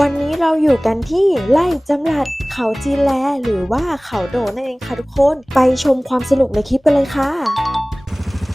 วันนี้เราอยู่กันที่ไร่จำหลัดเขาจีแล หรือว่าเขาโดนั่นเองค่ะทุกคน ไปชมความสนุกในคลิปกันเลยค่ะ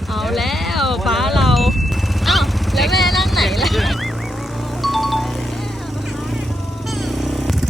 เอาแล้วฟ้าเราอ้าวแล้วแม่นั่งไหนล่ะ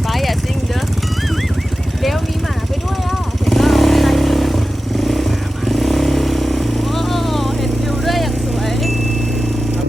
ฟ้าอย่าซิ่งเด้อเดี๋ยวมีหมาไปด้วยอะเห็นว่าอะไรโอ้เห็นวิวด้วยอย่างสวย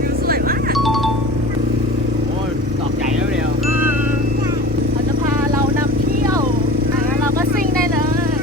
วิวสวยมาก โอ้ยดอกใหญ่แล้วเดียว เขาจะพาเรานำเที่ยวอ่าเราก็ซิ่งได้เลย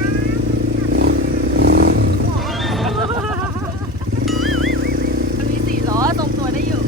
มันมีสี่ล้อตรงตัวได้อยู่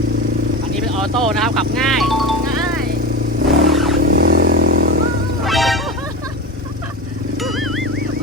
อั นนี้เป็นออโต้นะครับขับง่ายง่าย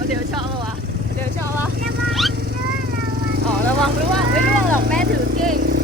เดี๋ยวชอบปะวะเดี๋ยวชอบปะอ๋อระวังร่วงไม่ร่วงหรอกแม่ถือเก่งกดเปิง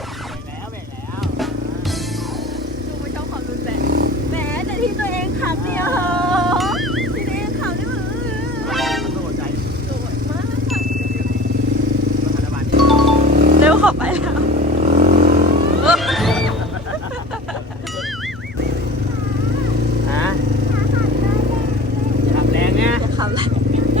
นะจะขับอะไร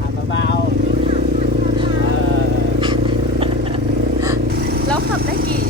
ขับเบาๆเออแล้วขับได้กี่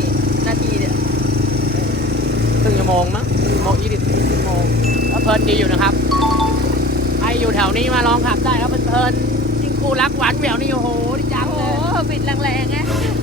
นาทีเนี่ยครึ่งชั่วโมงมั้งครึ่งชั่วโมงยี่สิบชั่วโมงก็เพลินดีอยู่นะครับใครอยู่แถวนี้มาลองขับได้ครับมันเพลินจริงกูรักหวานแหววนี่โอ้โหดีจังโอ้เลโหยบิดแรงๆไง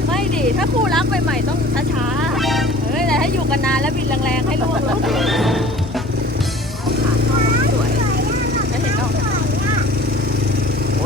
ไม่ดิถ้าคู่รักใหม่ๆต้องช้าๆเฮ้ยแต่ถ้าอยู่กันนานแล้วบิดแรงๆให้ล่วงรถเอา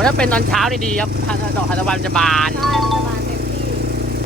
ถ้าเป็นตอนเช้านี่ดีครับดอกทานตะวันจะบานมันจะบานเต็มที่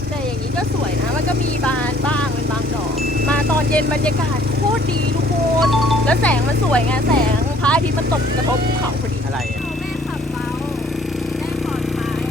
แต่อย่างนี้ก็สวยนะ มันก็มีบานบ้างเป็นบางดอก มาตอนเย็นบรรยากาศโคตรดีทุกคน แล้วแสงมันสวยไงแสงพระอาทิตย์มันตกกระทบภูเขาพอดีอะไรอะ แม่ขับเบาแม่ปลอดภัย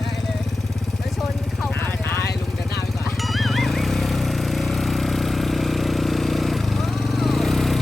ได้เลยแล้วชนเขา ช้าช้าให้ลุงเดินหน้าไปก่อน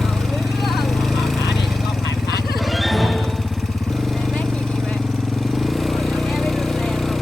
เอาเรื่อง ช้าดิจะต้องผ่านช้า แม่ขี่ดีไหมแม่ไม่รุนแรงหรอก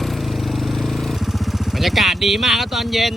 บรรยากาศดีมากครับตอนเย็น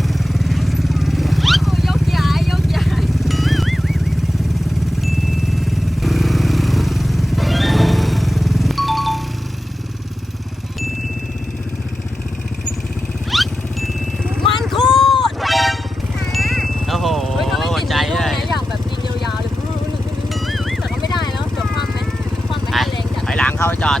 เข้าจอด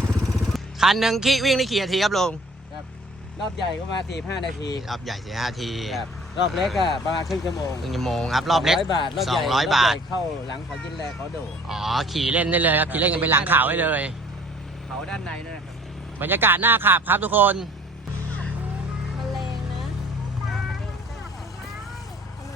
คันหนึ่งขี่วิ่งได้กี่นาทีครับลุงรอบใหญ่ก็มาสี่ห้านาทีรอบใหญ่สี่ห้านาทีครับรอบเล็กก็ประมาณครึ่งชั่วโมงครึ่งชั่วโมงครับรอบเล็ก200บาทรอบสใหอญ่งร้อยบบาทใหญ่เข้าหลังเขายินแลเขาโดดอ๋อขี่เล่นได้เลยครับขี่เล่นกันเป็นหลังข่าวได้เลย เขาด้านในด้วยนะครับบรรยากาศน่าขับครับทุกคนมันแรงนะ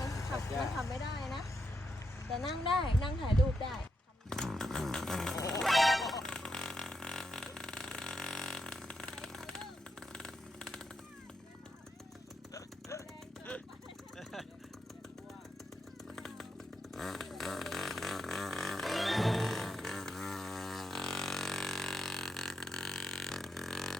มันขับมันทำไม่ได้นะแต่นั่งได้นั่งถ่ายรูปได้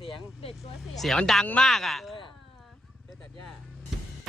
เด็กกลัวเสียงเด็กตัวเสียเสียงมันดังมากอะ เลยอะไปตัดหญ้า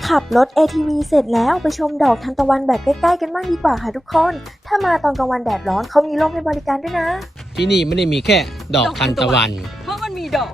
ขับรถ ATV เสร็จแล้วไปชมดอกทานตะวันแบบใกล้ๆกันบ้างดีกว่าค่ะทุกคน ถ้ามาตอนกลางวันแดดร้อนเขามีร่มให้บริการด้วยนะ ที่นี่ไม่ได้มีแค่ดอกทันตะวัน เพราะมันมีดอก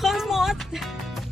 คอสมอส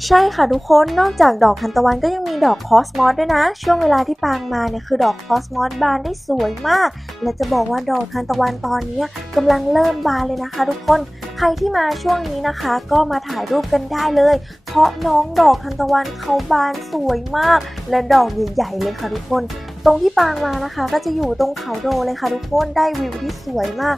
ใช่ค่ะทุกคนนอกจากดอกทานตะวันก็ยังมีดอกคอสมอสด้วยนะ ช่วงเวลาที่ปางมาเนี่ยคือดอกคอสมอสบานได้สวยมาก และจะบอกว่าดอกทานตะวันตอนนี้กำลังเริ่มบานเลยนะคะ ทุกคน ใครที่มาช่วงนี้นะคะ ก็มาถ่ายรูปกันได้เลย เพราะน้องดอกทานตะวันเขาบานสวยมาก และดอกใหญ่ๆเลยค่ะทุกคน ตรงที่ปางมานะคะ ก็จะอยู่ตรงเขาโดเลยค่ะทุกคนได้วิวที่สวยมาก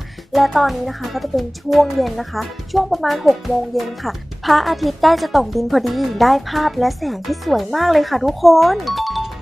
และตอนนี้นะคะก็จะเป็นช่วงเย็นนะคะ ช่วงประมาณ6โมงเย็นค่ะพระอาทิตย์ใกล้จะตกดินพอดีได้ภาพและแสงที่สวยมากเลยค่ะทุกคน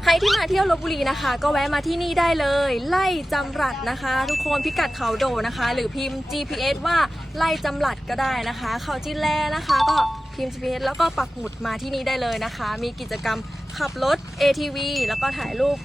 ใครที่มาเที่ยวลบบุรีนะคะ ก็แวะมาที่นี่ได้เลย ไล่จำรัดนะคะ ทุกคนพิกัดเขาโดนะคะ หรือพิมพ์ GPS ว่าไล่จำรัดก็ได้นะคะ เขาจินแลนะคะ ก็พิมพ์ GPS แล้วก็ปักหมุดมาที่นี่ได้เลยนะคะ มีกิจกรรมขับรถ ATV แล้วก็ถ่ายรูป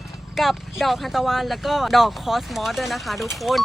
กับดอกทานตะวัน แล้วก็ดอกคอสมอสด้วยนะคะทุกคน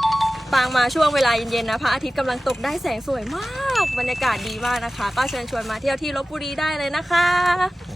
ปางมาช่วงเวลาเย็นๆนะพระอาทิตย์กำลังตกได้แสงสวยมากบรรยากาศดีมากนะคะ ก็เชิญชวนมาเที่ยวที่ลบบุรีได้เลยนะคะ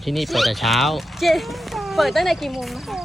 ที่นี่เปิดแต่เช้าเจ เปิดตั้งแต่กี่โมงนะคะ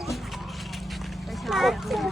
แต่เช้า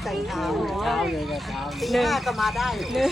เช้าเลยกับเช้าหนึ่งก็มาได้หนึ่ง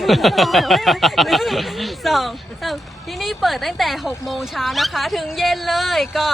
สองสามที่นี่เปิดตั้งแต่6โมงเช้านะคะ ถึงเย็นเลยก็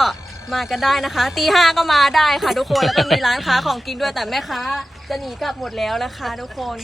มากันได้นะคะตีห้าก็มาได้ค่ะทุกคนแล้วก็มีร้านค้าของกินด้วยแต่แม่ค้าจะหนีกลับหมดแล้วนะคะ ทุกคน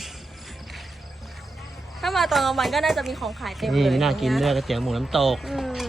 ถ้ามาตอนกลางวันก็น่าจะมีของขายเต็มเลยนี่น่ากินด้วยก๋วยเตี๋ยวหมูน้ำตกอืม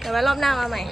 เดี๋ยวไว้รอบหน้ามาใหม่